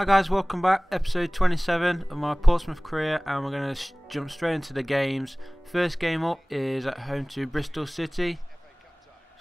Hi guys, welcome back. Episode 27 of my Portsmouth career, and we're going to jump straight into the games. First game up is at home to Bristol City.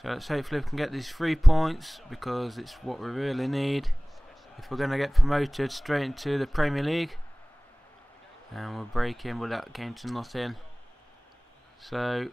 So let's hopefully we can get these three points because it's what we really need if we're going to get promoted straight into the Premier League. And we're breaking, but that came to nothing. So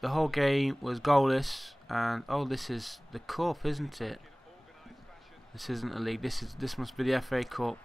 the whole game was goalless, and oh, this is the cup, isn't it? This isn't a league. This is this must be the FA Cup.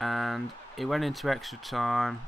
And it went into extra time.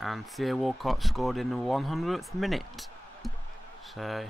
And Theo Walcott scored in the 100th minute. So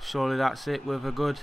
surely that's it with a good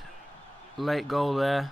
late goal there.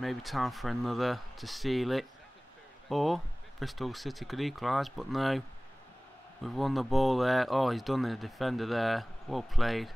Maybe time for another to seal it. Or Bristol City could equalise, but no. We've won the ball there. Oh, he's done the defender there. Well played.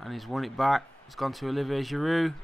And he's won it back. It's gone to Olivier Giroud.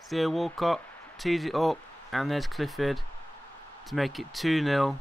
Theo Walcott tees it up. And there's Clifford to make it 2-0.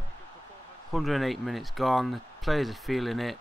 108 minutes gone. The players are feeling it.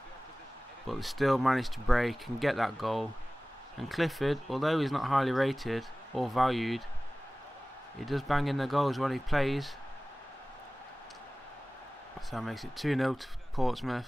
But they still managed to break and get that goal. And Clifford, although he's not highly rated or valued, he does bang in the goals when he plays. So that makes it 2-0 to Portsmouth.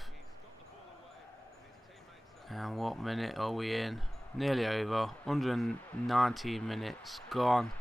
And what minute are we in? Nearly over. 119 minutes gone.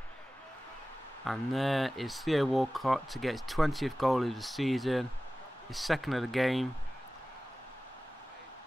And there is Theo Walcott to get his 20th goal of the season. His second of the game.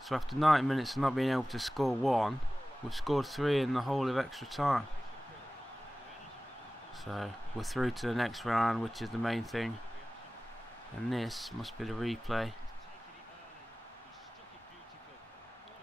So after 90 minutes of not being able to score one, we've scored three in the whole of extra time. So we're through to the next round, which is the main thing. And this must be the replay.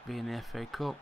Being the FA Cup.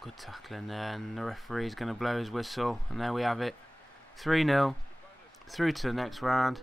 Good tackling there, and the referee's going to blow his whistle, and there we have it. 3 0. Through to the next round.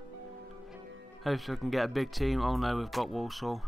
Hopefully we can get a big team. Oh no, we've got Walsall.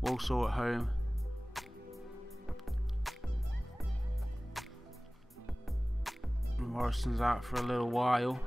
Walsall at home. Morrison's out for a little while.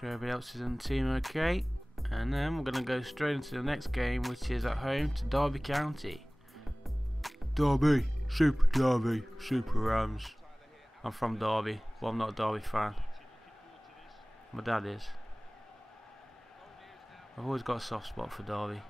Sure everybody else is in the team okay. And then we're going to go straight into the next game, which is at home to Derby County. Derby, Super Derby, Super Rams. I'm from Derby. Well, I'm not a Derby fan. My dad is. I've always got a soft spot for Derby.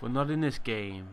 But not in this game.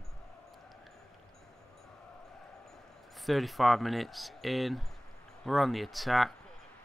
35 minutes in. We're on the attack.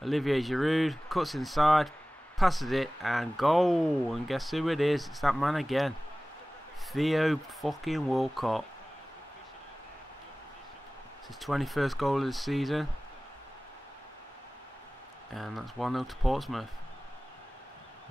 Olivier Giroud cuts inside, passes it, and goal. And guess who it is? It's that man again. Theo fucking Walcott. It's his 21st goal of the season. And that's 1-0 to Portsmouth.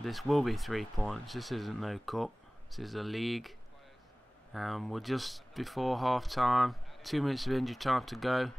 This will be three points. This isn't no cup. This is a league. And we're just before half time. Two minutes of injury time to go.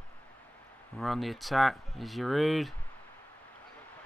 We're on the attack. Is Giroud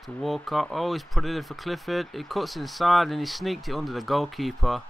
to Walcott. Oh, he's put it in for Clifford. It cuts inside and he sneaked it under the goalkeeper.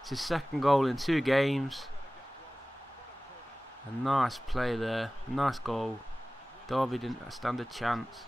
It's his second goal in two games. A nice play there. Nice goal. Derby didn't stand a chance.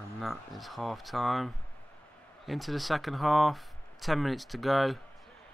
And that is half time. Into the second half. 10 minutes to go.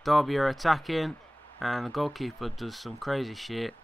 Derby are attacking. And the goalkeeper does some crazy shit.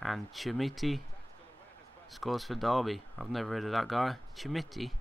And Chimiti Scores for Derby. I've never heard of that guy. Chimiti.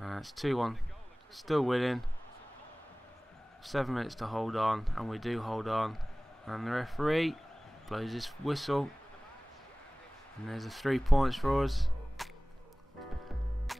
Uh, it's 2-1. Still winning. Seven minutes to hold on. And we do hold on. And the referee blows his whistle. And there's a three points for us.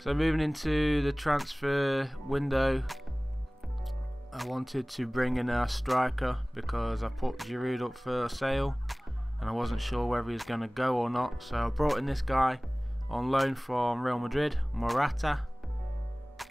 So moving into the transfer window. I wanted to bring in a striker because I put Giroud up for sale and I wasn't sure whether he was going to go or not. So I brought in this guy on loan from Real Madrid Morata.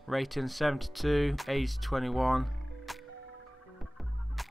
Rating 72 age 21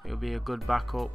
it'll be a good backup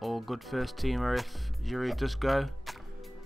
or good first teamer if Giroud does go.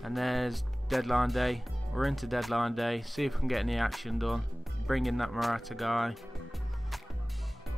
And there's deadline day. We're into deadline day. See if we can get any action done. Bring in that Morata guy.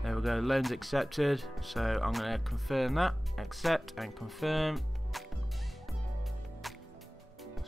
There we go. Loans accepted. So I'm going to confirm that. Accept and confirm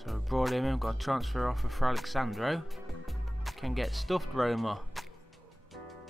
so we brought him in, got a transfer offer for Alex Sandro. Can get stuffed Roma.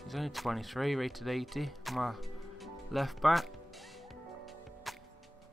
He's only 23, rated 80. My left back.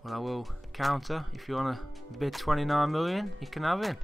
Well, I will counter. If you want to bid 29 million, you can have him.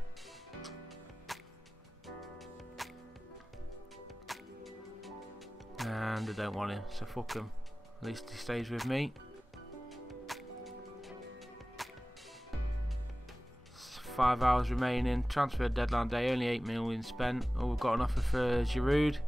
And I don't want him, so fuck him. At least he stays with me. Five hours remaining. Transfer deadline day, only 8 million spent. Oh, we've got an offer for Giroud.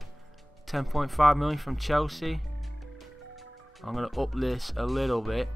10.5 million from Chelsea. I'm going to up this a little bit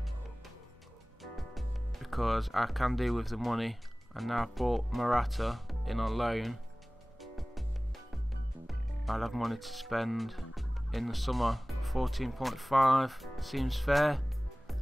because I can do with the money. And now I've bought Morata in on loan. I'd have money to spend in the summer. 14.5 seems fair.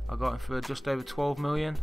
I got him for just over 12 million.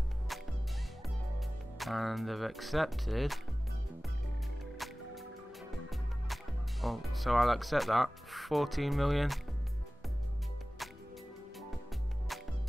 And they've accepted. Oh, so I'll accept that. 14 million.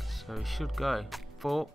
So he should go. But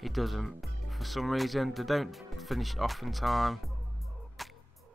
he doesn't. For some reason, they don't finish off in time.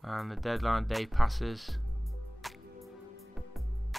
And the deadline day passes.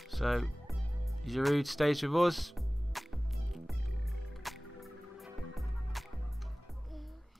So Giroud stays with us.